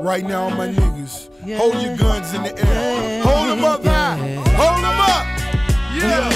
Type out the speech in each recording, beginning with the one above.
Right now, my niggas, hold your guns in the air. Hold them up high. Hold them up. Yeah.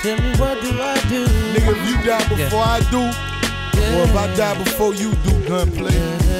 Tell me what do I do? Nigga, if you die before I do, or if I die before you do, gunplay,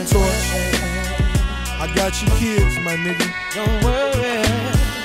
torch. I got you kids, my nigga. Don't worry.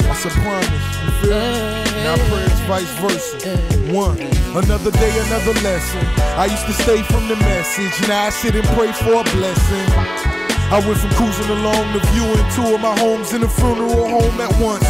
That's a promise. You feel me? Now pray it's vice versa. One, another day, another lesson. I used to stay from the message. Now I sit and pray for a blessing. I went from cruising along to viewing two of my homes in a funeral home at once.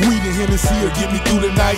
Weed and Hennessy will get me through the night.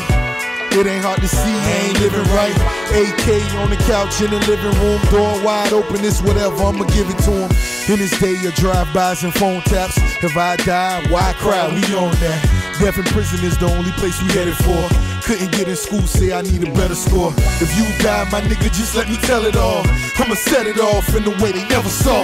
It ain't hard to see, I ain't living right. AK on the couch in the living room, door wide open, it's whatever, I'ma give it to him. In this day of drive-bys and phone taps, if I die, why cry? We on that. Death in prison is the only place we headed for. Couldn't get in school, say I need a better score. If you die, my nigga, just let me tell it all. I'ma set it off in the way they never saw.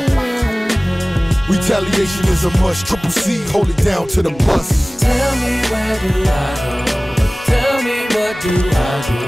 Retaliation is a must. Triple C, hold it down to the bus. Tell me where do I go? Tell me what do I do?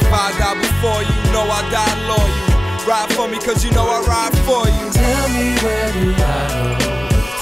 If I die before you, know I die loyal. Ride for me, cause you know I ride for you. Tell me where do I go?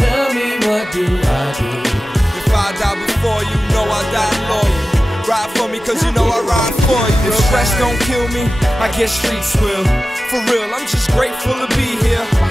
Tell me what do I do? If I die before you, know I die loyal. Ride for me, cause you know I ride for you. If stress don't kill me, I guess streets will. For real, I'm just grateful to be here.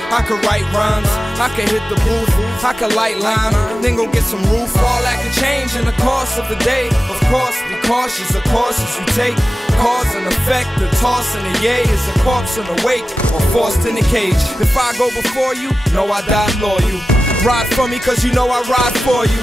I could write rhymes, I could hit the booth, I could light lime, then go get some roof. All that could change in the course of the day. Of course, be cautious of courses you take. Cause and effect, the toss and the yay is a corpse in the wake or forced in a cage. If I go before you, know I die loyal. Ride for me, cause you know I ride for you.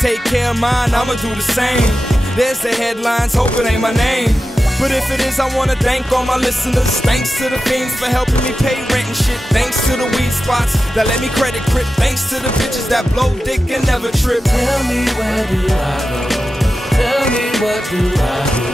Take care of mine, I'ma do the same. There's the headlines, hope it ain't my name. But if it is, I wanna thank all my listeners. Thanks to the fiends for helping me pay rent and shit. Thanks to the weed spots that let me credit grip. Thanks to the bitches that blow dick and never trip. Tell me where do I go? Tell me what do I do?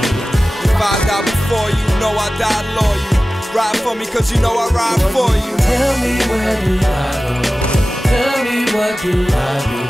If I die before you, know I die loyal. Ride for me, cause you know I ride for you. Tell me where do I go? Tell me what do I do?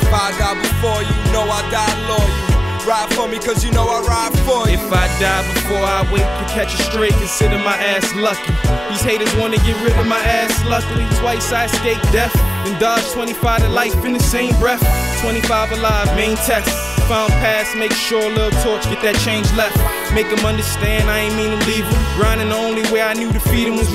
If I die before you, know I die loyal. Ride for me, cause you know I ride for you. If I die before I wake to catch a stray, consider my ass lucky. These haters wanna get rid of my ass, luckily. Twice I escaped death, then dodged 25 to life in the same breath. 25 alive, main test. Found pass, make sure Lil Torch get that change left. Make them understand I ain't mean to leave them. Grinding the only way I knew to feed them was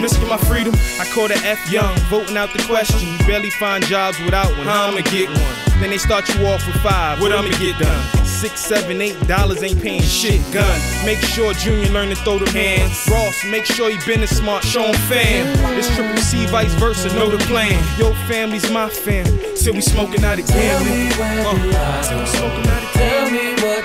risking my freedom. I called it F young, voting out the question. You barely find jobs without one. How I'ma get one? Then they start you off with five. What I'ma get done? Six, seven, eight dollars ain't paying shit. Gun. Make sure Junior learn to throw them hands. Ross, make sure he been a smart, show him fam. This triple C, vice versa, know the plan. Yo, family's my fam. Till we smoking out again. Tell me nigga. where Uh, do I till we smoking out again. Tell me what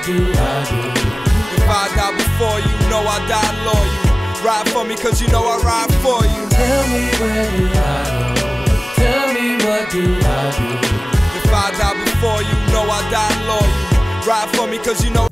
do I do? If I die before you, know I die loyal. Ride for me, cause you know I ride for you. Tell me where do I go? Tell me what do I do? If I die before you, Ride for me, cause you know.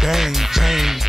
Bang, bang.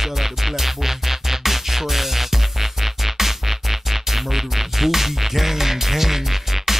Shout out to Black Boy, big Trav. Murderers, boogie, gang, gang.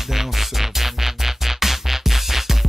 Down south, man.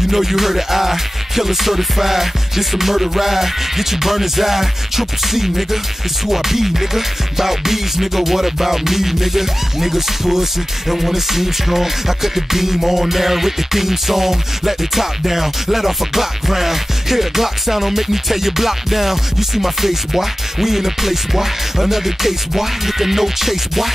You know you heard it, I, killer certified. This a murder ride, get your burner's eye. Triple C, nigga, it's who I be, nigga. About bees, nigga, what about me, nigga? Niggas pussy and wanna seem strong. I cut the beam on there with the theme song. Let the top down, let off a Glock round. Hear the Glock sound, don't make me tell you block down. You see my face, boy, we in a place, boy. Another case, boy, looking no chase, boy.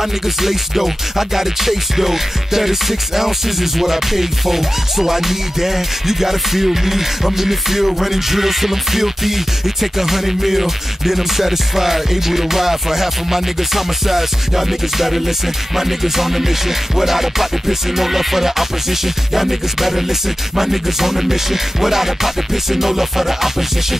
My niggas lace though, I gotta chase though. 36 ounces is what I paid for, so I need that. You gotta feel me. I'm in the field running drills till I'm filthy. It take a hundred mil, then I'm satisfied. Able to ride for half of my niggas' homicides. Y'all niggas better listen. My niggas on a mission. Without a pot to pissing, no love for the opposition. Y'all niggas better listen. My niggas on a mission. Without a pot to pissing, no love for the opposition.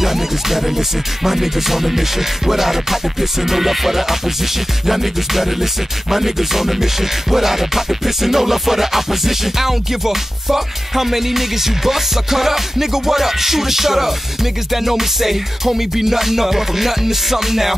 Y'all niggas better listen. My niggas on a mission. Without a pot to pissing, no love for the opposition. Y'all niggas better listen. My niggas on a mission. Without a pot to pissing, no love for the opposition. I don't give a fuck how many niggas you bust or cut up. Nigga, what up? Shoot or shut up. Niggas that know me say, homie be nothing up. From nothing to something now.